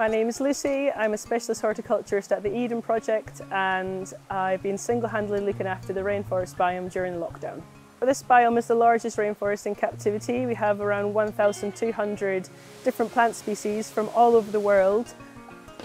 My name is Lucie. I'm a specialist horticulturist at the Eden Project and I've been single-handedly looking after the rainforest biome during lockdown. This biome is the largest rainforest in captivity. We have around 1,200 different plant species from all over the world.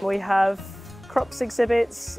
We have crops exhibits,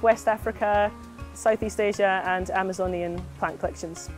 West Africa, Southeast Asia and Amazonian plant collections.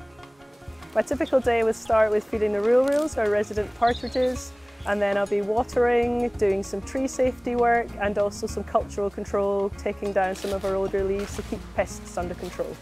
My typical day would start with feeding the rules, our resident partridges, and then I'll be watering, doing some tree safety work and also some cultural control, taking down some of our older leaves to keep pests under control.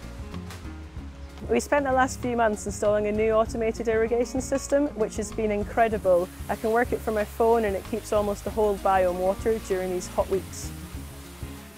We spent the last few months installing a new automated irrigation system which has been incredible. I can work it from my phone and it keeps almost the whole biome watered during these hot weeks.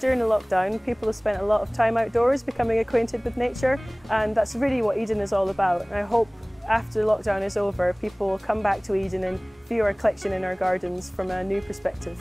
During the lockdown, people have spent a lot of time outdoors becoming acquainted with nature and that's really what Eden is all about. I hope after lockdown is over, people will come back to Eden and view our collection in our gardens from a new perspective.